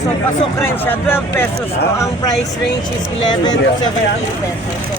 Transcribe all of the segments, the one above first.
So, pasok rin siya. 12 pesos po. Ang price range is 11 to 17 pesos. So.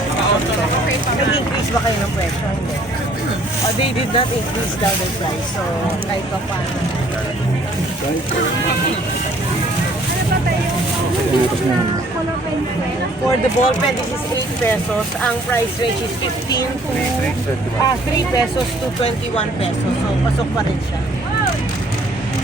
Nag-increase ba kayo ng presyo? Oh, they did not increase daw the price. So, kahit pa paano. For the ball pen, this is 8 pesos. Ang price range is 15 to ah, 3 pesos to 21 pesos. So, pasok pa rin siya.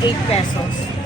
8 pesos.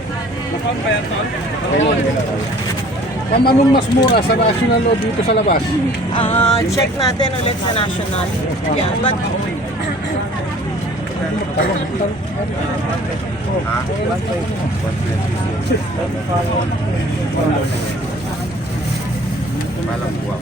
Ma'am, anong mas mura sa national o dito sa labas? Ah, check natin ulit sa national. Yeah, but Malang buwak.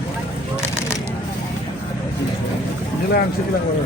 Sige lang, sige lang. wala.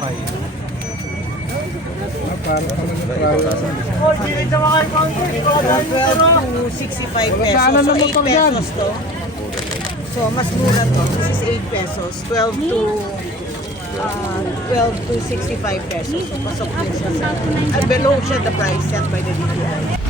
Ah, para ka lang trial. 12 to 65 pesos. So, naman 8 pag yan? pesos to. So, mas mura to. This is 8 pesos. 12 to ah, 12 to 65 pesos. So, pasok din siya sa... ah, below siya the price set by the DTI.